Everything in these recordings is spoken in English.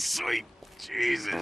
sweet Jesus.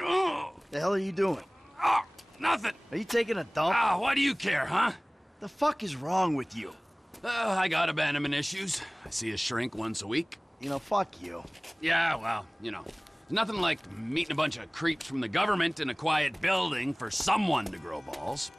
Oh, The hell are you doing? oh, nothing. Are you taking a dump? Ah, why do you care, huh? The fuck is wrong with you? Uh, I got abandonment issues. I see a shrink once a week. You know, fuck you. Yeah, well, you know. Nothing like meeting a bunch of creeps from the government in a quiet building for someone to grow balls.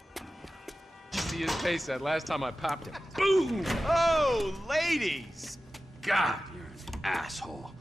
You see his face that last time I popped him. Boom! Oh, ladies! God, you're an asshole.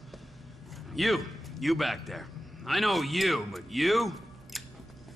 You, you back there. I know you, but you?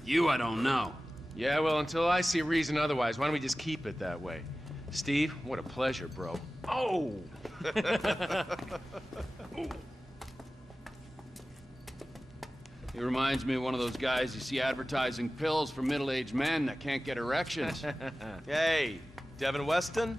You I don't know. Yeah, well, until I see reason otherwise, why don't we just keep it that way? Steve, what a pleasure, bro. Oh! He reminds me of one of those guys you see advertising pills for middle-aged men that can't get erections. Hey, Devin Weston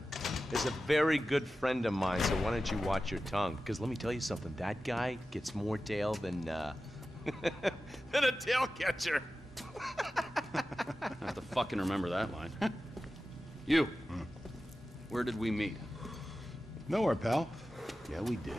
is a very good friend of mine, so why don't you watch your tongue? Because let me tell you something, that guy gets more tail than, uh, than a tail catcher. I have to fucking remember that line. you, where did we meet? Nowhere, pal. Yeah, we did.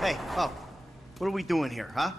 Hey, oh, what are we doing here, huh?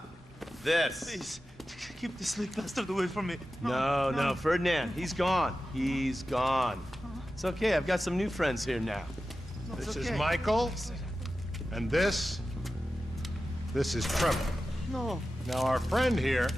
This. Please, keep this sleep bastard away from me. No, no, Ferdinand, he's gone. He's gone. It's okay, I've got some new friends here now. This okay. is Michael, and this, this is Trevor. No, Now, our friend here,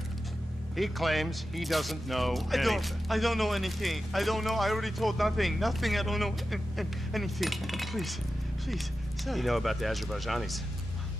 he claims he doesn't know I don't. I don't know anything. I don't know. I already told nothing. Nothing. I don't know an- an- anything. Please, please, sir. You know about the Azerbaijanis.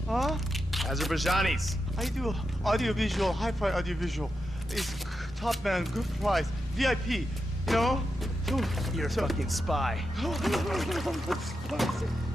Huh? Azerbaijanis! I do audiovisual, hi-fi audiovisual. It's top man, good price, VIP. You know? So, You're a so- fucking spy.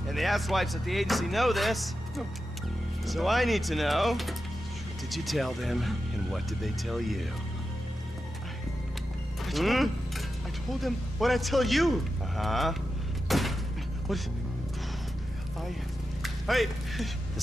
And the asswipes at the agency know this. So I need to know. What did you tell them, and what did they tell you? I told, them, I told them what I tell you. Uh-huh. What is... I... Hey!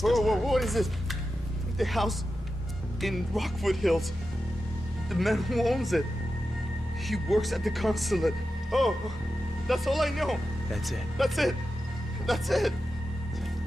Whoa, whoa, what is this? The house in Rockford Hills. The man who owns it. He works at the consulate. Oh, that's all I know. That's it. That's it. That's it.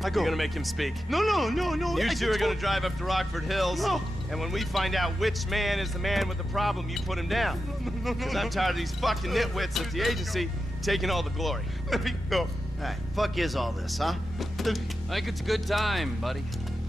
I go. You're gonna make him speak. No, no, no, no. You I two are gonna drive up to Rockford Hills. No. And when we find out which man is the man with the problem, you put him down. No, no, no, Because I'm tired of these fucking nitwits at the agency taking all the glory. Let me go. Hey, fuck is all this, huh? I think it's a good time, buddy.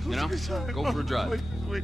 You know, go for a drive. Wait, wait.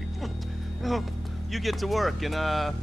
No. You get to work, and, uh,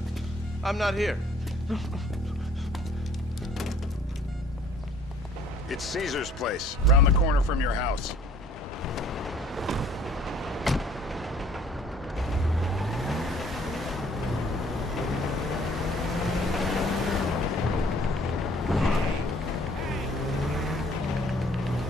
I'm not here. It's Caesar's place, round the corner from your house.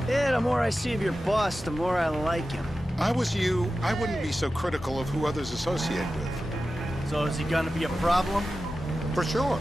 Yeah, the more I see of your boss, the more I like him. I was you, I wouldn't be so critical of who others associate with. So is he gonna be a problem? For sure.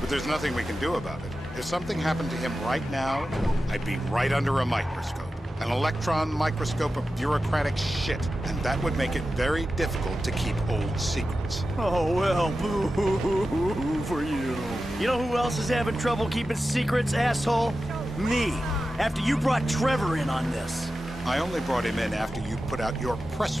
But there's nothing we can do about it. If something happened to him right now, I'd be right under a microscope. An electron microscope of bureaucratic shit. And that would make it very difficult to keep old secrets. Oh, well, boo for you. You know who else is having trouble keeping secrets, asshole? Me. After you brought Trevor in on this. I only brought him in after you put out your press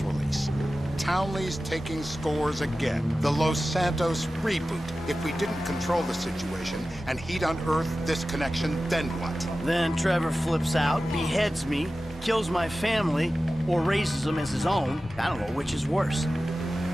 release. Townley's taking scores again. The Los Santos reboot. If we didn't control the situation and he'd unearthed this connection, then what? Then Trevor flips out, beheads me, kills my family, or raises them as his own. I don't know which is worse.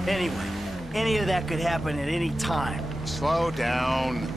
Anyway, any of that could happen at any time. Slow down.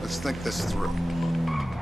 Let's think this through.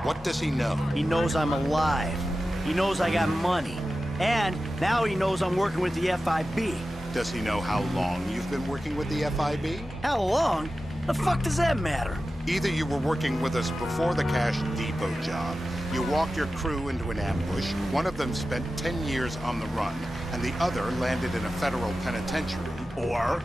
What does he know? He knows I'm alive. He knows I got money. And now he knows I'm working with the FIB. Does he know how long you've been working with the FIB? How long? The fuck does that matter? Either you were working with us before the Cash Depot job, you walked your crew into an ambush, one of them spent 10 years on the run, and the other landed in a federal penitentiary. Or,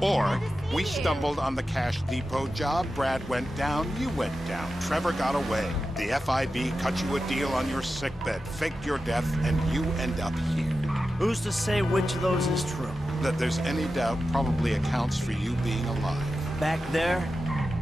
or, we stumbled on the Cash Depot job, Brad went down, you went down, Trevor got away. The FIB cut you a deal on your sickbed, faked your death, and you end up here. Who's to say which of those is true? That there's any doubt probably accounts for you being alive. Back there,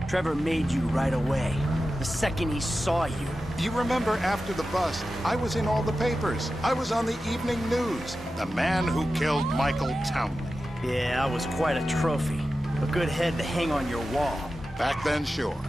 Trevor made you right away. The second he saw you. You remember after the bust, I was in all the papers. I was on the evening news. The man who killed Michael Townley. Yeah, I was quite a trophy. A good head to hang on your wall. Back then, sure.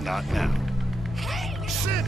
Not now. Shit!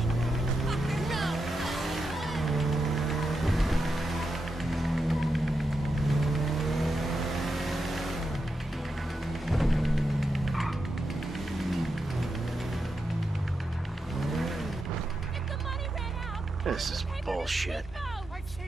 This is bullshit.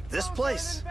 This place?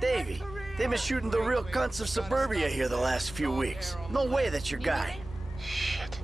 Davy, they've been shooting the real cunts of suburbia here the last few weeks. No way that's your guy. Shit.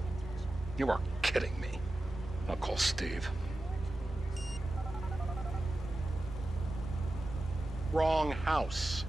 You are kidding me. I'll call Steve. Wrong house.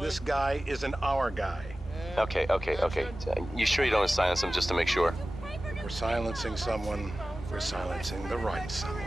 This guy isn't our guy. Okay, okay, okay. Uh, You sure you don't want to silence him just to make sure? We're silencing someone. We're silencing the right someone.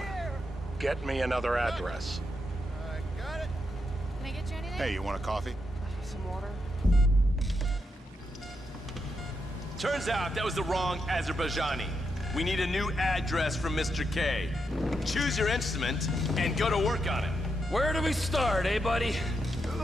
Get me another address. Can I get you anything? Hey, you want a coffee? Some water? Turns out that was the wrong Azerbaijani. We need a new address from Mr. K. Choose your instrument and go to work on it. Where do we start, eh, buddy?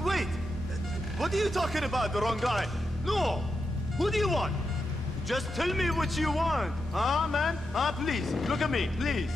Wait! What are you talking about, the wrong guy? No! Who do you want? Just tell me what you want. Huh, man? Huh, please. Look at me, please.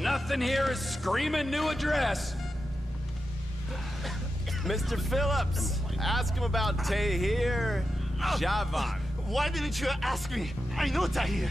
Nothing here is screaming new address. Mr. Phillips, ask him about Tahir Javan. Why didn't you ask me? I know Tahir.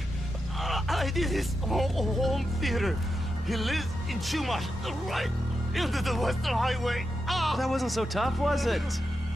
Uh, I did his home, home theater. He lives in Chumash, right into the Western Highway. Ah! That wasn't so tough, was it?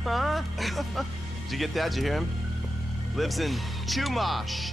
Huh? Did you get that? Did you hear him? Lives in Chumash,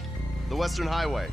the Western Highway.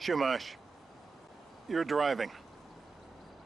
Chumash, you're driving.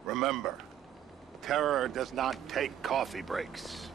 Remember, terror does not take coffee breaks.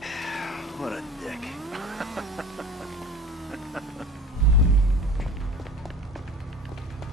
What a dick.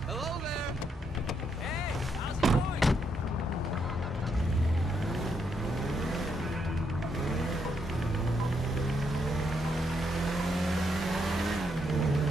Hello there. Hey, how's it going?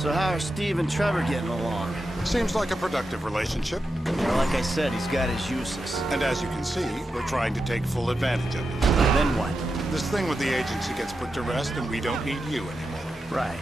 So how are Steve and Trevor getting along? Seems like a productive relationship. Well, like I said, he's got his uses. And as you can see, we're trying to take full advantage of it. Then what? This thing with the agency gets put to rest and we don't need you anymore. Right.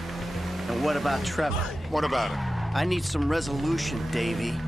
And what about Trevor? What about him? I need some resolution, Davy.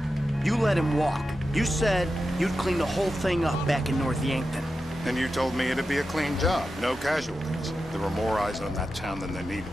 You let him walk. You said you'd clean the whole thing up back in North Yankton. And you told me it'd be a clean job, no casualties. There were more eyes on that town than they needed.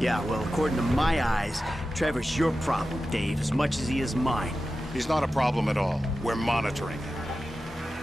Yeah, well, according to my eyes, Trevor's your problem, Dave, as much as he is mine. He's not a problem at all. We're monitoring him.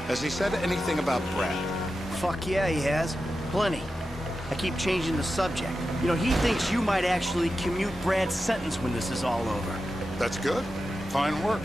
Has he said anything about Brad? Fuck yeah, he has. Plenty. I keep changing the subject. You know, he thinks you might actually commute Brad's sentence when this is all over. That's good. Fine work.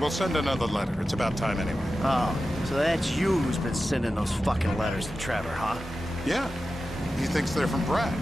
We'll send another letter. It's about time anyway. Oh, so that's you who's been sending those fucking letters to Trevor, huh? Yeah. He thinks they're from Brad,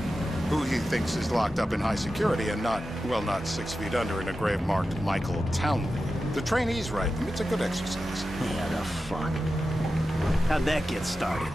who he thinks is locked up in high security and not, well, not six feet under in a grave marked Michael Townley. The trainees write them. It's a good exercise. Yeah, the fuck. How'd that get started?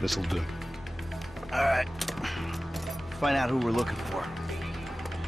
This'll do. All right. Find out who we're looking for.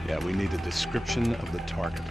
Yeah, we need a description of the target.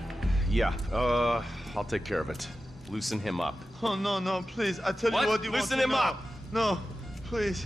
Yeah, uh, I'll take care of it. Loosen him up. Oh, no, no, please. I tell What? you what you Loosen want to him know. up. No, please.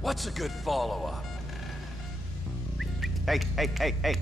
What's a good follow-up? Hey, hey, hey, hey.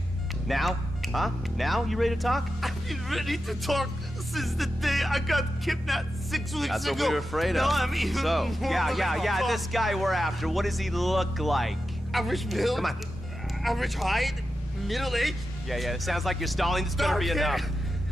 Now? Huh? Now? You ready to talk? I've been ready to talk since the day I got kidnapped six weeks That's ago. what we were afraid of. No, I'm even so, more yeah, ready yeah, to yeah. talk. This guy we're after, what does he look like? Average build. Come on. Average height. Middle age. Yeah, yeah. It sounds like you're stalling. This better be enough.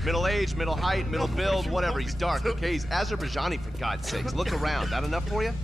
Middle age, middle height, middle build, whatever. He's dark. Okay, he's Azerbaijani for God's sakes. Look around. That enough for you?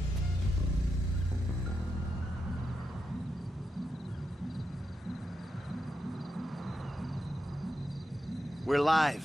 We're live.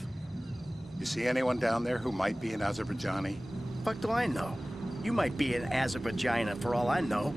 You see anyone down there who might be an Azerbaijani? Fuck do I know? You might be an Azerbaijana for all I know.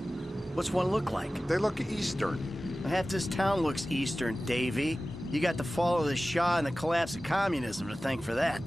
What's one look like? They look Eastern. Half this town looks Eastern, Davy. You got the fall of the Shah and the collapse of communism to thank for that.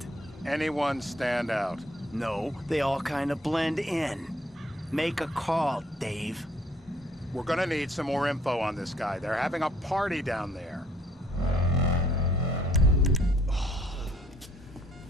Anyone stand out? No, they all kind of blend in. Make a call, Dave. We're gonna need some more info on this guy. They're having a party down there.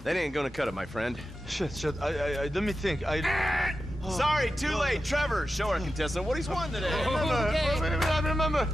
That ain't gonna cut it, my friend. Shit, shit. I, I, I let me think. I. Sorry, too late. Trevor, show our contestant what he's won today. Okay. Wait a I remember.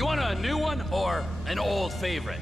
You want a new one or an old favorite?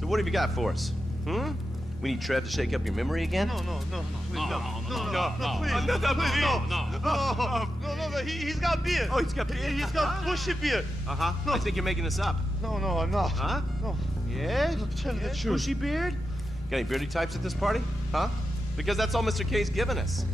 So what have you got for us? Hmm? We need Trev to shake up your memory again? No, no, no, no, please, no, no, no, no, no, no, please, no, no, no, please, no, no, no, no, no, no, he, he's got beer. Oh, he's got beer. He's got bushy beer. Uh-huh. I think you're making this up. No, no, I'm not. Huh? No. Yeah? Tell me the truth. Bushy beard? Got any beardy types at this party? Huh? Because that's all Mr. K's given us.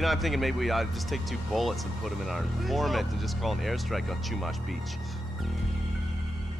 You know, I'm thinking maybe we ought to just take two bullets and put them in our informant and just call an airstrike on Chumash Beach.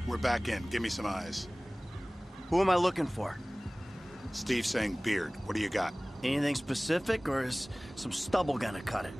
We're back in. Give me some eyes. Who am I looking for? Steve saying beard. What do you got? Anything specific, or is some stubble gonna cut it?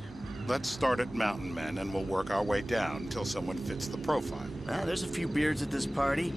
Let's start at Mountain Men and we'll work our way down until someone fits the profile. Ah, there's a few beards at this party.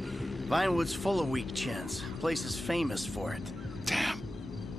Vinewood's full of weak chins. Place is famous for it. Damn.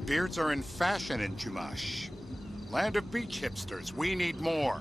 Beards are in fashion in Chumash. Land of beach hipsters. We need more.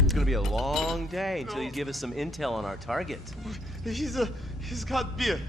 It's gonna be a long day until you give us some intel on our target. He's a, he's got beer.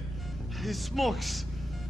He smokes.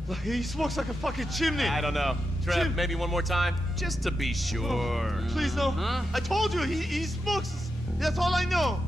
Like, He smokes like a fucking chimney. I don't know. Trev, Jim. maybe one more time? Just to be sure. Oh, please, no. I told you, he, he smokes. That's all I know.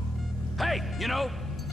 Hey, you know,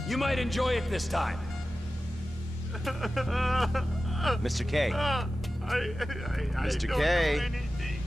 you might enjoy it this time. Mr. K. I, I, I, I Mr. K. know anything.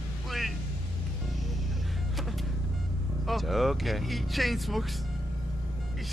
It's okay. He chain smokes. He-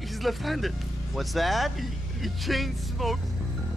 He's left-handed. What's that? He, he chain smokes,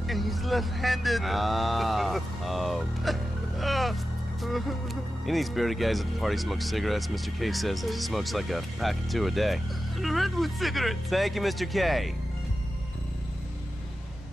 and he's left-handed. Ah, okay. Ah. Any of these bearded guys at the party smoke cigarettes. Mr. K says he smokes like a pack of two a day. Redwood cigarettes. Thank you, Mr. K.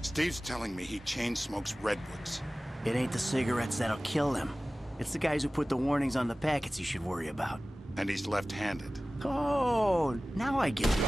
Steve's telling me he chain smokes redwoods. It ain't the cigarettes that'll kill him. It's the guys who put the warnings on the packets you should worry about. And he's left-handed. Oh, now I get it.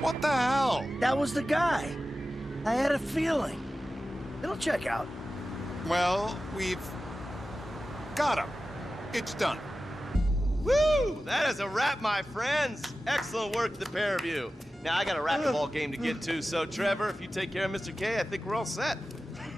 What the hell? That was the guy. I had a feeling. It'll check out. Well, we've got him. It's done. Woo! That is a wrap, my friends. Excellent work, the pair of you. Now I got a racquetball game to get to, so Trevor, if you take care of Mr. K, I think we're all set.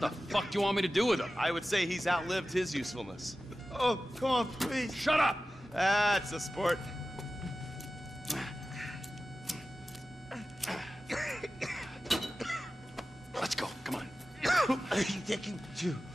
What the fuck do you want me to do with him? I would say he's outlived his usefulness. Oh, come on, please. Shut up! That's a sport. Let's go, come on.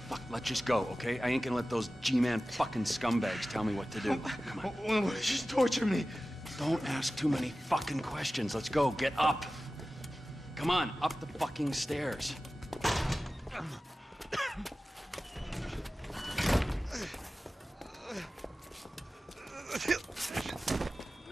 Fuck, let's just go, okay? I ain't gonna let those G-Man fucking scumbags tell me what to do. Come on. Oh, oh, Just torture me. Don't ask too many fucking questions. Let's go, get up. Come on, up the fucking stairs.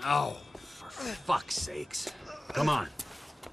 Oh, for fuck's sakes. Come on,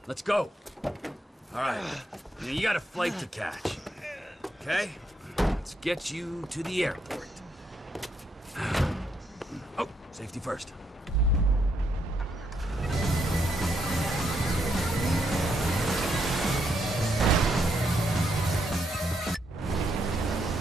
let's go. All right, now you got a flight to catch, okay? Let's get you to the airport. Oh, safety first.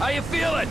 How you feeling?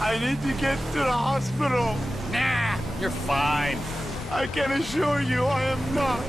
I need to get to the hospital. Nah, you're fine. I can assure you I am not.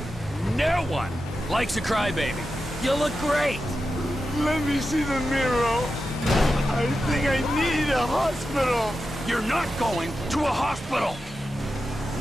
No one likes a crybaby. You look great. Let me see the mirror. I think I need a hospital. You're not going to a hospital.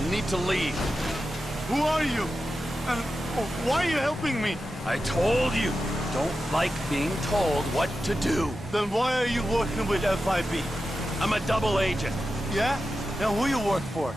You need to leave. Who are you? And why are you helping me? I told you, don't like being told what to do. Then why are you working with FIB? I'm a double agent. Yeah? Now who you work for?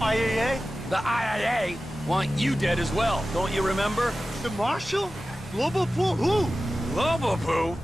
IAA? The IAA want you dead as well, don't you remember? The Marshal? Global Pool? Who? Global Poo?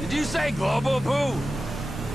Did you say Global Poo?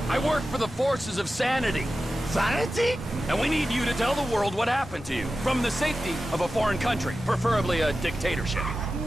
I work for the forces of sanity. Sanity? And we need you to tell the world what happened to you from the safety of a foreign country, preferably a dictatorship.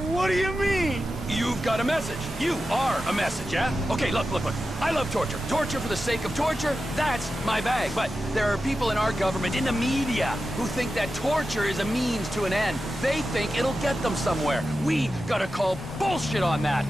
What do you mean? You've got a message. You are a message, yeah? Okay, look, look, look. I love torture. Torture for the sake of torture, that's my bag. But there are people in our government, in the media, who think that torture is a means to an end. They think it'll get them somewhere. We gotta call bullshit on that.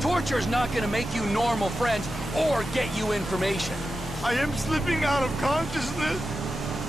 Torture's not gonna make you normal friends or get you information. I am slipping out of consciousness.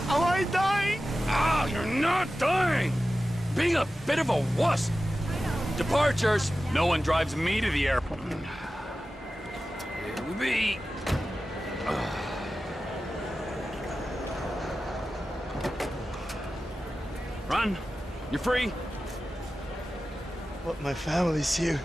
Am I dying? Ah, you're not dying! Being a bit of a wuss. Departures. No one drives me to the airport. Here we be. Run. You're free. But my family's here.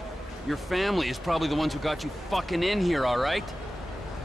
Your family is probably the ones who got you fucking in here, all right?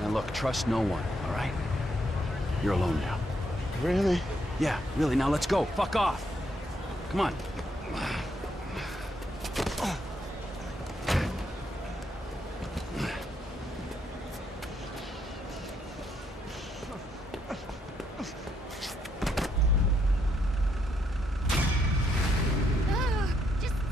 Now look, trust no one, all right? You're alone now. Really? Yeah, really, now let's go. Fuck off. Come on.